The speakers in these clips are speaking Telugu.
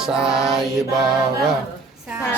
సాయి బాబా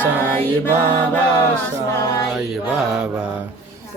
సాయి బాబా సాయి బాబా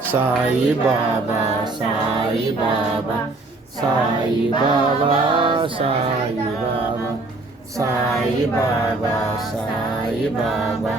సాయి బాబా సాయి బాబా సాయి బాబా సాయి బాబా సాయి బాబా సాయి బాబా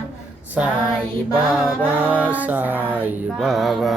సాయి బాబా సాయి బాబా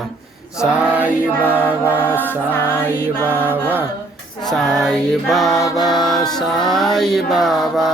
సాయి బాబా సాయి బాబా సాయి బాబా సాయి బాబా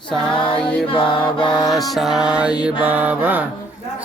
సాయి బాబా సాయి బాబా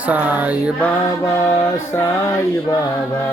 సాయి బాబా సాయి బాబా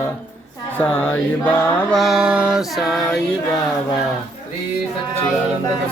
సాయి బాబా సాయి బాబా. శ్రీ సచ్చిదానందరు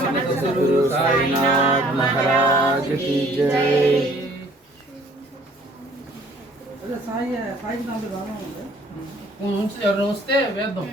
వస్తే వేద్దాం.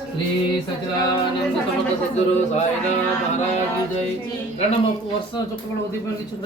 श्री सचिदानंद समर्थ सद्गुरु साईं महाराज की जय। प्रणाम वर्ष चक्रवर्ती उदय पर निचुर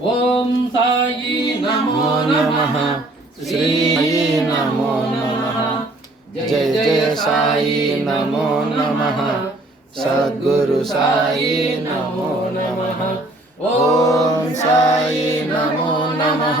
ओम साई नमो नमः। श्री नमो नमः। जय जय साई नमो नमः। सद्गुरु साई नमो नमः। ओम साई नमो नमः।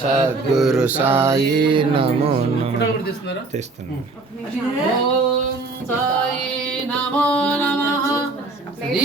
సద్గురు సాయి నమో నమః. తెస్తున్నాను. ఓం సాయి నమో నమః. శ్రీ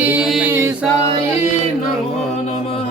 సాయి నమో నమః.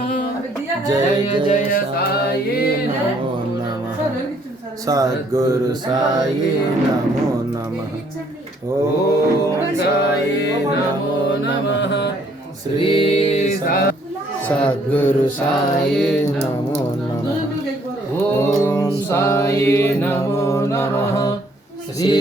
జయ జయ సాయి నమో నమః. సద్గురు సాయి నమో నమః. ఓం సాయి నమో నమః. శ్రీ సా- సద్గురు సాయి నమః నమో నమః శ్రీ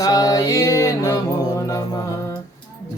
సాయి నమో నమః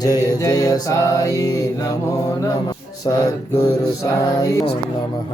జయ జయ సాయి నమో నమః సద్గురు సాయి నమః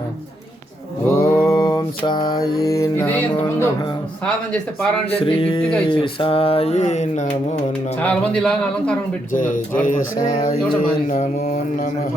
ఓం సాయి నమో సాధన చేస్తే పారాయణ శ్రీ సాయి నమో చాలా నమః మంది ఇలా అలంకారం జయ జయ సాయి. నమో నమః।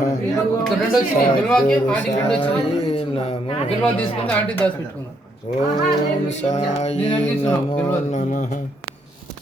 రెండు వచ్చినాయి బిల్వాకి ఆంటీకి రెండు వచ్చినాయి బిల్వా తీసుకుంటే ఆంటీ దాచి పెట్టుకున్నారు ఓం సాయి నమో నమః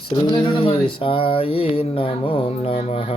శ్రీ సాయి నమో నమః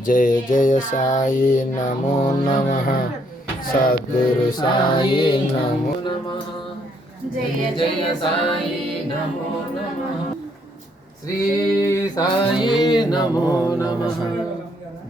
జయ జయ సాయి నమో నమః సద్గురు సాయి నమో నమః జయ జయ సాయి నమో నమః శ్రీ సాయి నమో నమః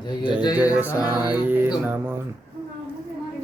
జయ జయ జయ సాయి నమో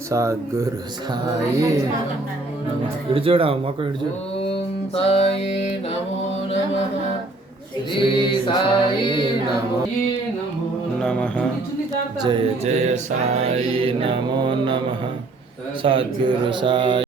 సద్గురు సాయి నమః ఇటు చూడ మొక్క ఇటు చూడు ఓం సాయి నమో నమః. శ్రీ సాయి నమో నమః. జయ జయ సాయి నమో నమః. సద్గురు సాయి